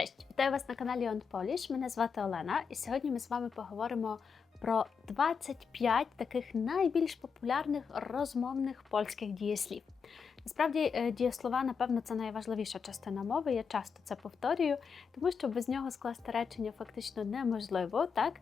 Cześć, вітаю вас на каналі On Polish. Мене звати Олена, і сьогодні ми з вами поговоримо про 25 таких найбільш популярних розмовних польських дієслів. Насправді, е, дієслова, напевно, це найважливіша частина мови. Я часто це повторюю, тому що без нього скласти речення фактично неможливо. Так?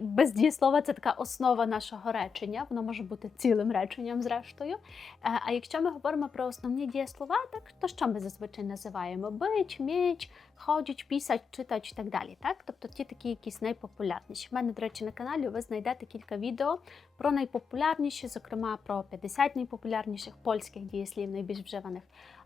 Без дієслова це така основа нашого речення, воно може бути цілим реченням, зрештою. Е, А якщо ми говоримо про основні дієслова, так то що ми зазвичай називаємо? Бить, міч, ходять, писать, читать і так далі. Так? Тобто ті такі якісь найпопулярніші. У мене, до речі, на каналі ви знайдете кілька відео про найпопулярніші, зокрема про 50 найпопулярніших польських дієслів, найбільш вживаних.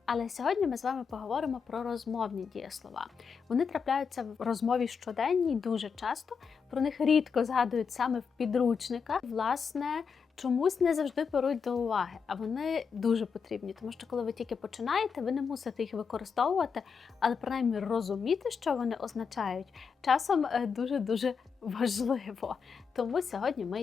Але сьогодні ми з вами поговоримо про розмовні дієслова. Вони трапляються в розмові щоденній дуже часто. Про них рідко згадують саме в підручниках. Власне, чомусь не завжди беруть до уваги, а вони дуже потрібні, тому що коли ви тільки починаєте, ви не мусите їх використовувати, але принаймні розуміти, що вони означають, часом дуже дуже важливо. Тому сьогодні ми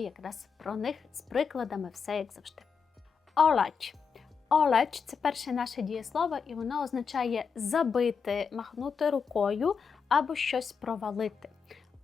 якраз про них з прикладами все як завжди. Олач. Олеч це перше наше дієслово, і воно означає забити, махнути рукою або щось провалити.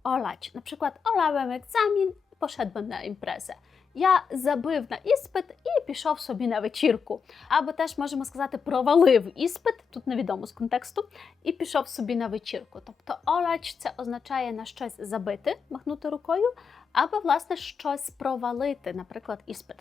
Олач. Наприклад, олałem egzamin, poszedłem na imprezę. Я забив на іспит і пішов собі на вечірку. Або теж можемо сказати провалив іспит, тут невідомо з контексту, і пішов собі на вечірку. Тобто олач це означає на щось забити, махнути рукою, або власне щось провалити, наприклад, іспит.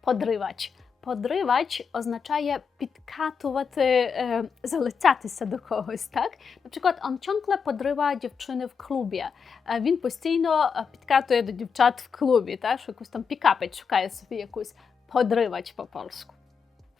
Подривач. Подривач означає підкатувати, е, залицятися до когось. Так? Наприклад, он ciągle подрива дівчини в клубі. Е, Він постійно е, підкатує до дівчат в клубі, так? що якусь там пікапить, шукає собі якусь подривач по польську.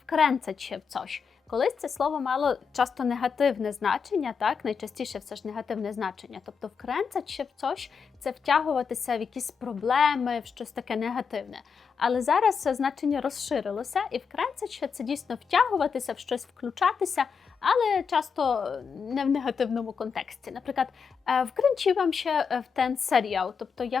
Вкренцать się в coś. Колись це слово мало часто негативне значення, так найчастіше все ж негативне значення. Тобто вкренцать się в coś – це втягуватися в якісь проблеми, в щось таке негативне. Але зараз це значення розширилося, і вкренцать це дійсно втягуватися в щось, включатися, але часто не в негативному контексті. Наприклад, е, вкренчивам się в ten серіал, тобто я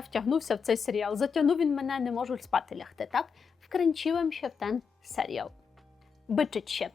втягнувся в цей серіал, затягнув він мене, не можу спати лягти. Так, вкренчивам się в ten серіал. Бичить się.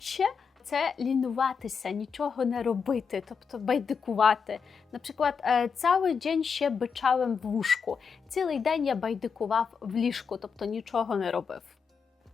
Się – це лінуватися, нічого не робити, тобто байдикувати. Наприклад, е, цілий день ще бичавим в łóżku. Цілий день я байдикував в ліжку, тобто нічого не робив.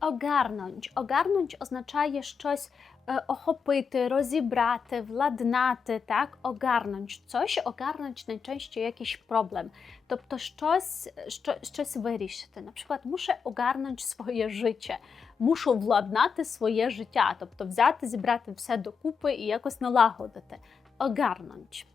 Огарнуть. Огарнуть означає щось охопити, розібрати, владнати, так? Огарнуть. Coś ogarnąć найчастіше якийсь проблем. Тобто щось, що, щось вирішити. Наприклад, мушу огарнуть своє життя. Мушу владнати своє життя, тобто взяти, зібрати все докупи і якось налагодити. Огарнуть.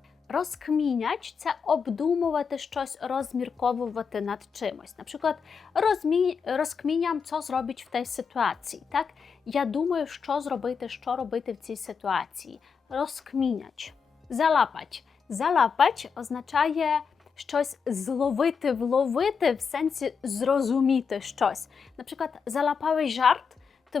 Розкмінять це обдумувати щось, розмірковувати над чимось. Наприклад, розмі... розкміням, що зробити в тій ситуації. Так? Я думаю, що зробити, що робити в цій ситуації. Розкмінять. Залапать. Залапать означає щось зловити, вловити в сенсі зрозуміти щось. Наприклад, залапałeś жарт, ти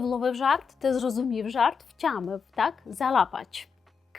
вловив жарт, ти зрозумів жарт, втямив, так? Залапать.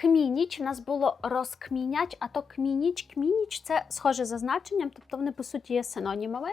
Кмініч у нас було розкмінять, а то кмініч, кмініч це схоже за значенням, тобто вони по суті є синонімами.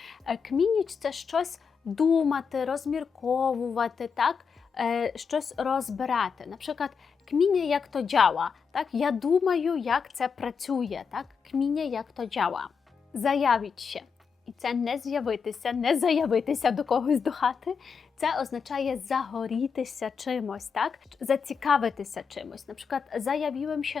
Е, Кмініч це щось думати, розмірковувати, так? Е, щось розбирати. Наприклад, кміня, як то działa, так? Я думаю, як це працює, так? Кміня, як то działa. Заявіть ще. І це не з'явитися, не заявитися до когось до хати. Це означає загорітися чимось, так? Зацікавитися чимось. Наприклад, заявіłem się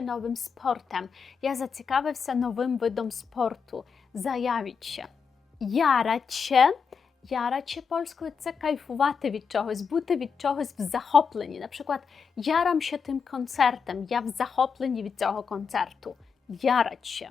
новим спортом. Я зацікавився новим видом спорту. Заявіть ще. Ярать ще польською це кайфувати від чогось, бути від чогось в захопленні. Наприклад, ярам ще тим концертом, я в захопленні від цього концерту. Ярать ще.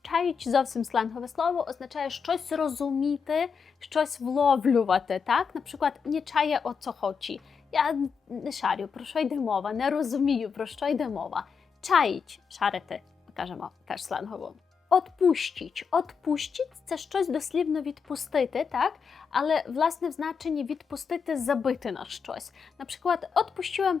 Чаїч зовсім сленгове слово означає щось розуміти, щось вловлювати. Так? Наприклад, не чає о co chodzi. Я не шарю, про що йде мова, не розумію, про що йде мова. Чаїть шарити, кажемо теж сленгово. Отпустіть. Отпустіть це щось дослівно відпустити, так? Але власне в значенні відпустити, забити на щось. Наприклад, odpuściłem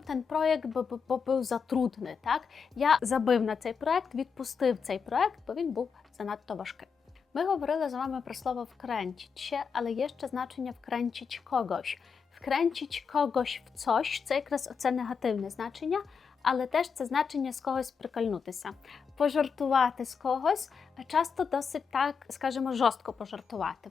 ten projekt, бо, бо, був затрудний, так? Я забив на цей проект, відпустив цей проект, бо він був занадто важкий. Ми говорили з вами про слово вkręcić się, але є ще значення вkręcić kogoś. Вkręcić kogoś w coś це якраз оце негативне значення, але теж це значення з когось прикольнутися, пожартувати з когось, а часто досить так, скажімо, жорстко пожартувати,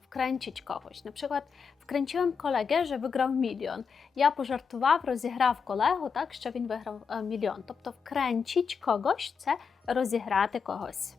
вkręcić когось. Наприклад, вkręciłem колегę, że виграв мільйон. Я пожартував, розіграв колегу, так що він виграв е, мільйон. Тобто вkręcić когось це розіграти когось.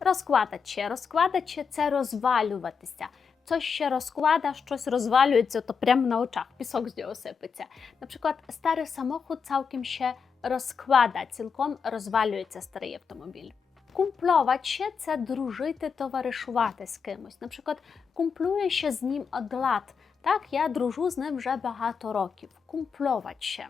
Розкладачі. Розкладачі це розвалюватися. Coś się rozkłada, щось розвалюється, то прямо на очах, пісок з нього сипеться. Наприклад, старий самохід цілком ще розкłada, цілком розвалюється старий автомобіль. Кумпловать це дружити, товаришувати з кимось. Наприклад, кумплює ще з ним од лат. Так, я дружу з ним вже багато років. Кумпловать.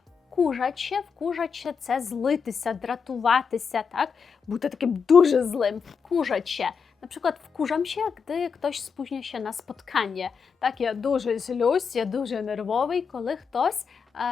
Кужаче, вкужаче це злитися, дратуватися, так? Бути таким дуже злим. Вкужаче. Наприклад, się, gdy ktoś spóźnia się na spotkanie. Так, я дуже злюсь, я дуже нервовий, коли хтось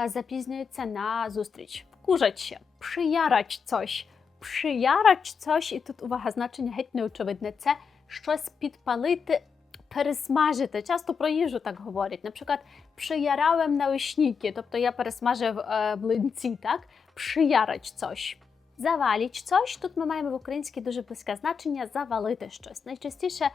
е, запізнюється на зустріч. Вкужать się, przyjarać coś. Przyjarać coś, і тут увага, значення геть неочевидне. Це щось підпалити, пересмажити. Часто про їжу так говорять. Наприклад, przyjarałem naleśniki, тобто я пересмажив е, млинці, так? Przyjarać coś. Заваліч coś. Тут ми маємо в українській дуже близьке значення завалити щось. Найчастіше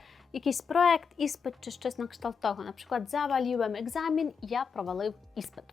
якийсь проект, іспит чи щось на кшталт того. Наприклад, заваліłem екзамен, я провалив іспит.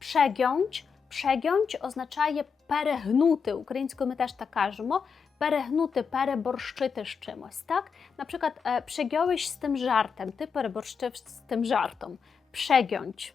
Przegiąć. Przegiąć означає перегнути. Українською ми теж так кажемо. Перегнути, переборщити з чимось. Так? Наприклад, е, przegiąłeś з тим жартом, ти переборщив з тим жартом. Przegiąć.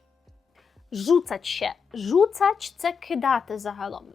Się. Rzucać це кидати загалом.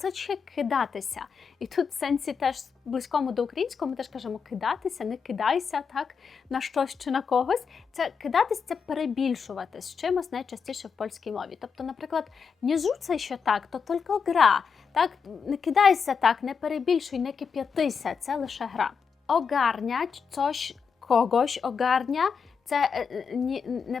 Się, кидатися. І тут в сенсі теж близькому до українського ми теж кажемо кидатися, не кидайся так на щось чи на когось. Це кидатись це перебільшувати з чимось найчастіше в польській мові. Тобто, наприклад, не rzucaj się так, то тільки гра. Так, не кидайся так, не перебільшуй, не кип'ятися. Це лише гра. Огарнять coś когось огарня. Це е, е, не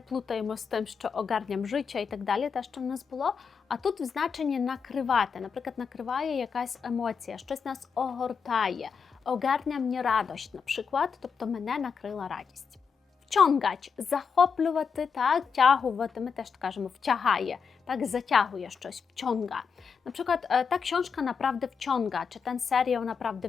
плутаємо з тим, що огарням життя і так далі, те, що в нас було. А тут в значенні накривати. Наприклад, накриває якась емоція, щось нас огортає. Огарня мені радость, наприклад, тобто мене накрила радість. Вчонгать, захоплювати, так, втягувати. Ми теж кажемо, втягає, так, затягує щось, вчонга. Наприклад, е, та książka naprawdę wciąga, чи ten серіал naprawdę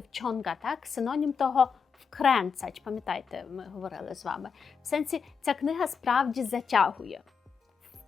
wciąga, так? Синонім того вкренцать. Пам'ятаєте, ми говорили з вами. В сенсі, ця книга справді затягує,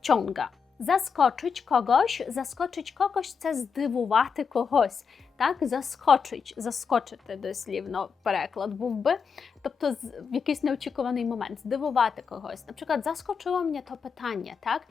вчонга. Заскочить когось, заскочить когось це здивувати когось. Так, заскочить, заскочити дослівно переклад був би. Тобто в якийсь неочікуваний момент здивувати когось. Наприклад, заскочило мене то питання. Так,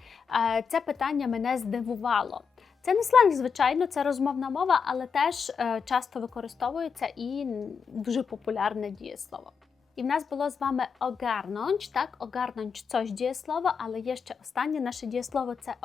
Е, це питання мене здивувало. Це не сленг, звичайно, це розмовна мова, але теж е, часто використовується і дуже популярне дієслово. І в нас було з вами огарнąć, так, огарнąć coś дієслово, але є ще останнє наше дієслово це.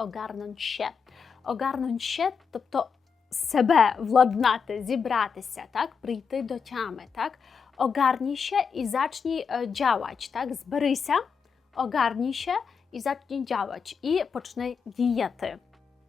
Огарнąć się, тобто себе владнати, зібратися, так, прийти до тями, так. Огарнij się і zacznij е, так, зберися, огарнij się і zacznij działać, і почни діяти.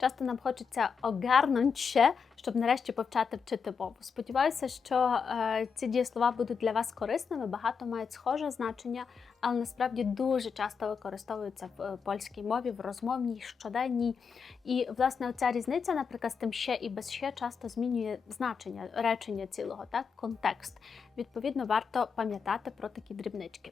Часто нам хочеться огарнуть ще, щоб нарешті почати вчити мову. Сподіваюся, що е, ці дієслова будуть для вас корисними. Багато мають схоже значення, але насправді дуже часто використовуються в е, польській мові, в розмовній, щоденній. І, власне, оця різниця, наприклад, з тим ще і без ще часто змінює значення речення цілого, так, контекст. Відповідно, варто пам'ятати про такі дрібнички.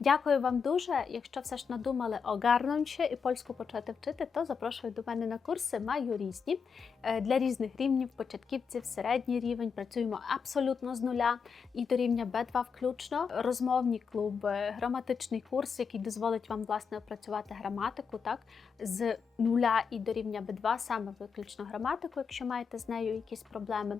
Дякую вам дуже. Якщо все ж надумали огарнуть ще і польську почати вчити, то запрошую до мене на курси. Маю різні е, для різних рівнів, початківців, середній рівень. Працюємо абсолютно з нуля і до рівня B2 включно. Розмовні клуби, граматичний курс, який дозволить вам власне опрацювати граматику, так з нуля і до рівня B2, саме виключно граматику, якщо маєте з нею якісь проблеми.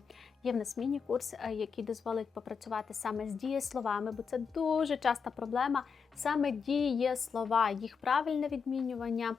Є в нас міні-курс, е, який дозволить попрацювати саме з дієсловами, бо це дуже часта проблема. Саме дієслова, їх правильне відмінювання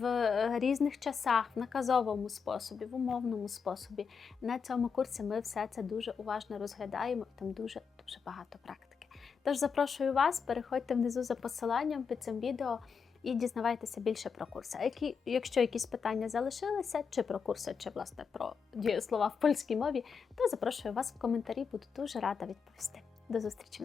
в е, різних часах, в наказовому способі, в умовному способі. На цьому курсі ми все це дуже уважно розглядаємо. Там дуже дуже багато практики. Тож запрошую вас, переходьте внизу за посиланням під цим відео. І дізнавайтеся більше про курси. Які, якщо якісь питання залишилися, чи про курси, чи власне про дієслова в польській мові, то запрошую вас в коментарі, буду дуже рада відповісти. До зустрічі в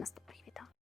наступних відео.